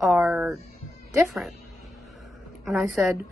are different. And I said,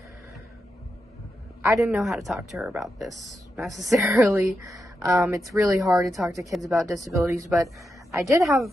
I didn't know how to talk to her about this necessarily. Um, it's really hard to talk to kids about disabilities, but I did have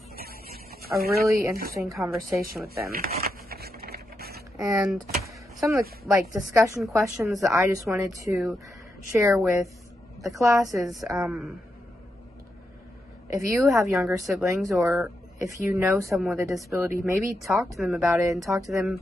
a really interesting conversation with them. And some of the like discussion questions that I just wanted to share with the classes. Um, if you have younger siblings or if you know someone with a disability, maybe talk to them about it and talk to them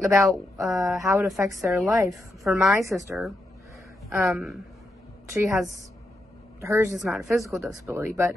about uh, how it affects their life. For my sister, um, she has hers is not a physical disability, but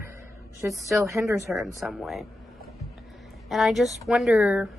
it still hinders her in some way. And I just wonder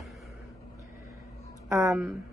um,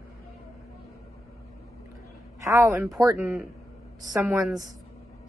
how important someone's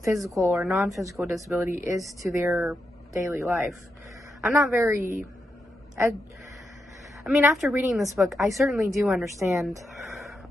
physical or non physical disability is to their daily life. I'm not very. I, I mean, after reading this book, I certainly do understand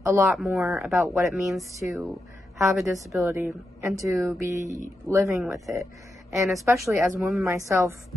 a lot more about what it means to have a disability and to be living with it. And especially as a woman myself,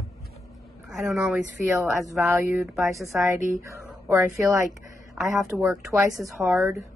I don't always feel as valued by society, or I feel like I have to work twice as hard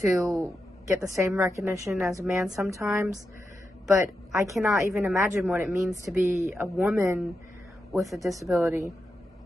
to get the same recognition as a man sometimes. But I cannot even imagine what it means to be a woman with a disability,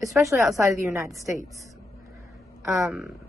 especially outside of the United States. Um,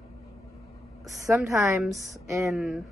sometimes in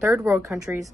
third world countries,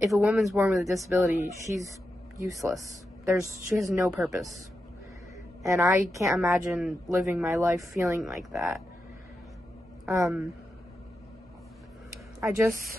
if a woman's born with a disability, she's useless. There's she has no purpose. And I can't imagine living my life feeling like that. Um I just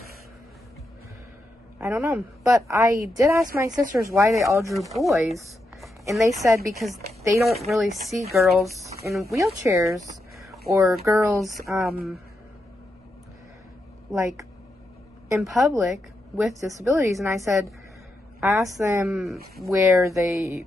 I don't know. But I did ask my sisters why they all drew boys. And they said because they don't really see girls in wheelchairs or girls um like in public with disabilities. And I said I asked them where they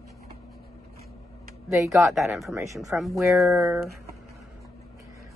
they got that information from. Where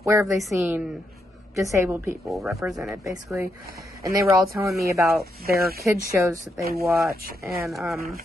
where have they seen disabled people represented basically? And they were all telling me about their kids shows that they watch and um,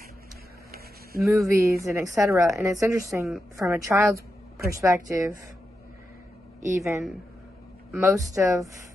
movies and etc and it's interesting from a child's perspective even most of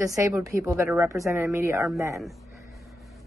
disabled people that are represented in media are men.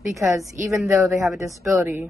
Because even though they have a disability,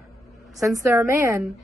since they're a man,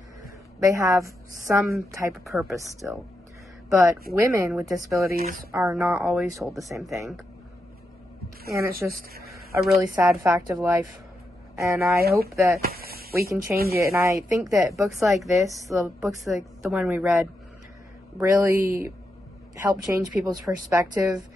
they have some type of purpose still. But women with disabilities are not always told the same thing. And it's just a really sad fact of life. And I hope that we can change it. And I think that books like this, the books like the one we read, really help change people's perspective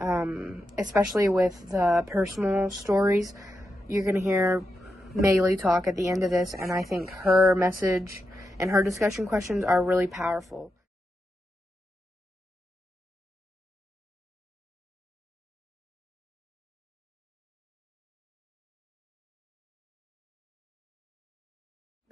um, especially with the personal stories. You're going to hear Maylee talk at the end of this, and I think her message and her discussion questions are really powerful.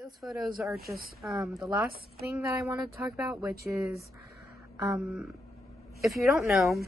Those photos are just um, the last thing that I want to talk about, which is um, if you don't know,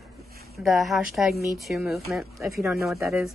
the hashtag Me Too movement, if you don't know what that is,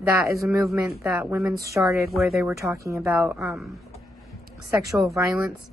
that is a movement that women started where they were talking about um, sexual violence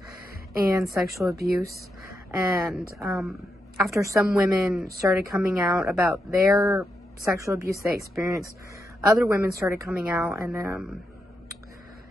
and sexual abuse. And um, after some women started coming out about their sexual abuse they experienced, other women started coming out, and um,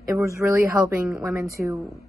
it was really helping women to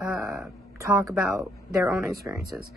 uh, talk about their own experiences.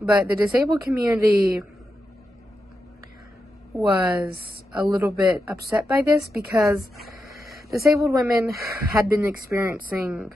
But the disabled community was a little bit upset by this because disabled women had been experiencing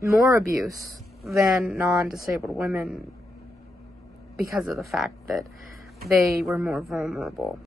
more abuse than non disabled women because of the fact that they were more vulnerable.